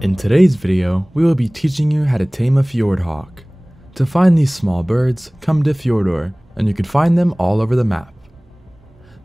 In today's video, we will be teaching you how to tame a fjordhawk. To find these small birds, come to Fjordur, and you can find them all over the map.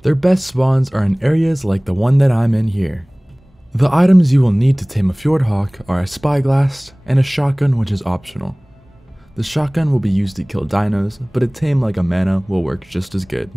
Their best spawns are in areas like the one that I'm in here. The items you will need to tame a fjordhawk are a spyglass and a shotgun which is optional. The shotgun will be used to kill dinos, but a tame like a mana will work just as good.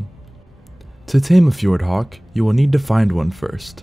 To tame a fjordhawk, you will need to find one first.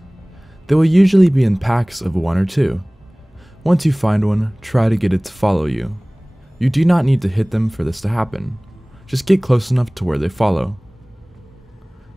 They will usually be in packs of one or two. Once you find one, try to get it to follow you. You do not need to hit them for this to happen. Just get close enough to where they follow.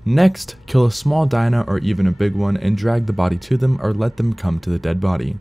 Next, kill a small dino or even a big one and drag the body to them or let them come to the dead body.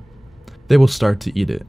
They will start to eat it.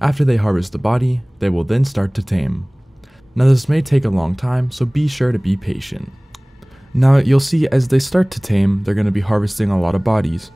After they harvest the body, they will then start to tame. Now this may take a long time, so be sure to be patient. Now you'll see as they start to tame, they're going to be harvesting a lot of bodies.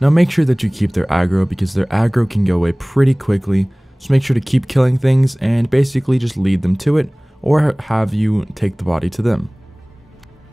Now make sure that you keep their aggro because their aggro can go away pretty quickly, so make sure to keep killing things and basically just lead them to it or have you take the body to them.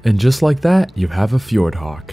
And just like that, you have a Fjordhawk.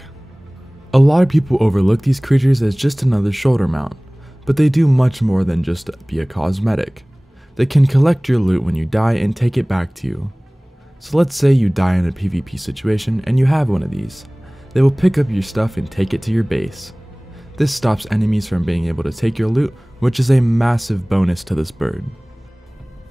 A lot of people overlook these creatures as just another shoulder mount, but they do much more than just be a cosmetic. They can collect your loot when you die and take it back to you. So let's say you die in a PvP situation and you have one of these. They will pick up your stuff and take it to your base. This stops enemies from being able to take your loot, which is a massive bonus to this bird.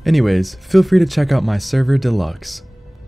Anyways, feel free to check out my server Deluxe.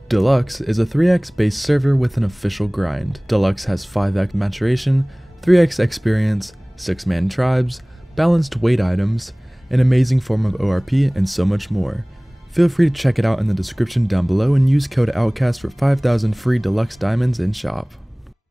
Deluxe is a 3x based server with an official grind. Deluxe has 5x maturation, 3x experience, 6 man tribes, balanced weight items, an amazing form of ORP, and so much more. Feel free to check it out in the description down below and use code OUTCAST for 5000 free deluxe diamonds in shop.